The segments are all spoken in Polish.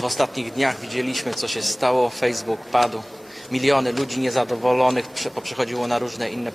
W ostatnich dniach widzieliśmy, co się stało. Facebook padł. Miliony ludzi niezadowolonych prze- poprzechodziło na różne inne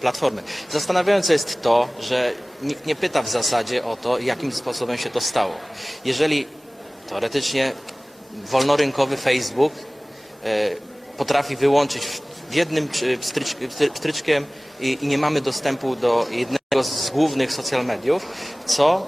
platformy. Zastanawiające jest to, że nikt nie pyta w zasadzie o to, jakim sposobem się to stało. Jeżeli teoretycznie wolnorynkowy Facebook e, potrafi wyłączyć w- jednym pstryczkiem i nie mamy dostępu do jednego z głównych social mediów, co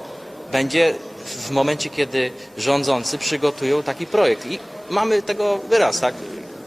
będzie w momencie, kiedy rządzący przygotują taki projekt. I mamy tego wyraz, tak?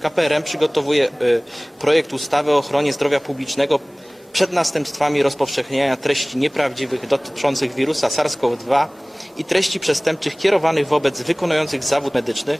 KPRM przygotowuje y, projekt ustawy o ochronie zdrowia publicznego przed następstwami rozpowszechniania treści nieprawdziwych dotyczących wirusa SARS-CoV-2 i treści przestępczych kierowanych wobec wykonujących zawód medyczny.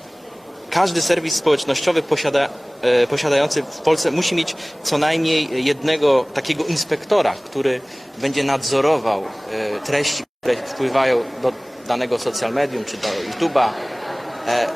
Każdy serwis społecznościowy posiada, e, posiadający w Polsce musi mieć co najmniej jednego takiego inspektora, który będzie nadzorował e, treści, które wpływają do danego social medium czy do YouTube'a. E,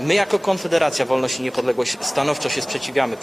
My jako Konfederacja Wolność i Niepodległość stanowczo się sprzeciwiamy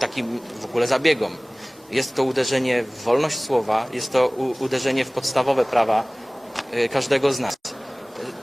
takim w ogóle zabiegom. Jest to uderzenie w wolność słowa, jest to uderzenie w podstawowe prawa e, każdego z nas.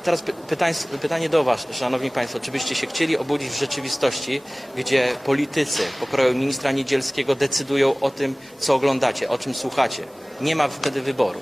Teraz py- pytań, pytanie do Was, Szanowni Państwo. Czy byście się chcieli obudzić w rzeczywistości, gdzie politycy pokroju ministra Niedzielskiego decydują o tym, co oglądacie, o czym słuchacie? Nie ma wtedy wyboru.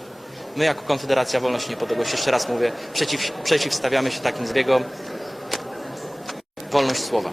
My jako Konfederacja Wolność i Niepodległość, jeszcze raz mówię, przeciw, przeciwstawiamy się takim zbiegom. Wolność słowa.